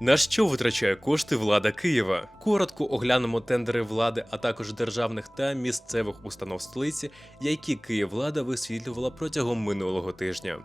На що витрачає кошти влада Києва? Коротко оглянемо тендери влади, а також державних та місцевих установ столиці, які Київлада висвітлювала протягом минулого тижня.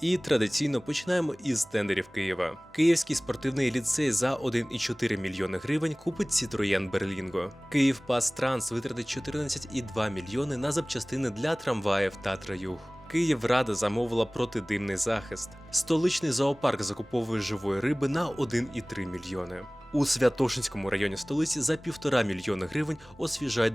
І традиційно починаємо із тендерів Києва. Київський спортивний ліцей за 1,4 мільйони гривень купить Citroën Berlingo. Київ Пас Транс витратить 14,2 мільйони на запчастини для трамваїв Татра Юг. Київрада замовила протидимний захист. Столичний зоопарк закуповує живої риби на 1,3 мільйони. У Святошинському районі столиці за півтора мільйони гривень освіжають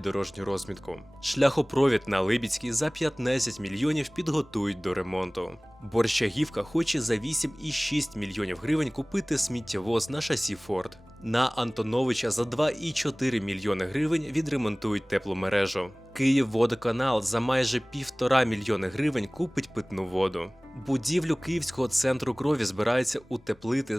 дорожню розмітку. Шляхопровід на Либідській за 15 мільйонів підготують до ремонту. Борщагівка хоче за 8,6 мільйонів гривень купити сміттєвоз на шасі Форд. На Антоновича за 2,4 мільйони гривень відремонтують тепломережу. Київводоканал за майже півтора мільйони гривень купить питну воду. Будівлю Київського центру крові збирається утеплити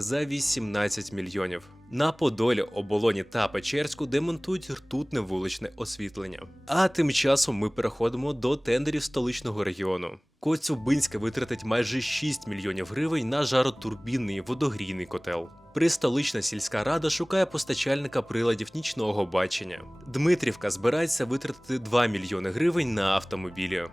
за 18 мільйонів. На Подолі, Оболоні та Печерську демонтують ртутне вуличне освітлення. А тим часом ми переходимо до тендерів столичного регіону. Коцюбинська витратить майже 6 мільйонів гривень на жаротурбінний водогрійний котел. Пристолична сільська рада шукає постачальника приладів нічного бачення. Дмитрівка збирається витратити 2 мільйони гривень на автомобілі.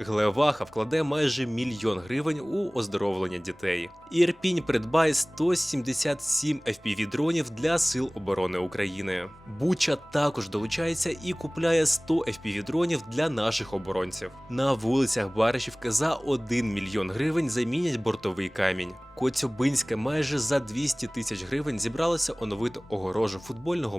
Глеваха вкладе майже мільйон гривень у оздоровлення дітей. Ірпінь придбає 177 FPV дронів для Сил оборони України. Буча також долучається і купляє 100 FPV дронів для наших оборонців. На вулицях Баришівки за 1 мільйон гривень замінять бортовий камінь. Коцюбинське майже за 200 тисяч гривень зібралося оновити огорожу футбольного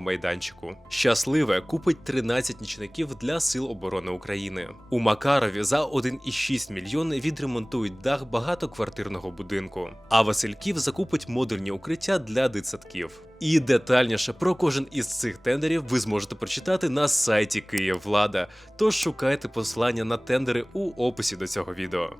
майданчику. Щасливе купить 13 нічників для Сил оборони України. У Макарові за 1,6 мільйони відремонтують дах багатоквартирного будинку. А Васильків закупить модульні укриття для дитсадків. І детальніше про кожен із цих тендерів ви зможете прочитати на сайті Київвлада. Тож шукайте посилання на тендери у описі до цього відео.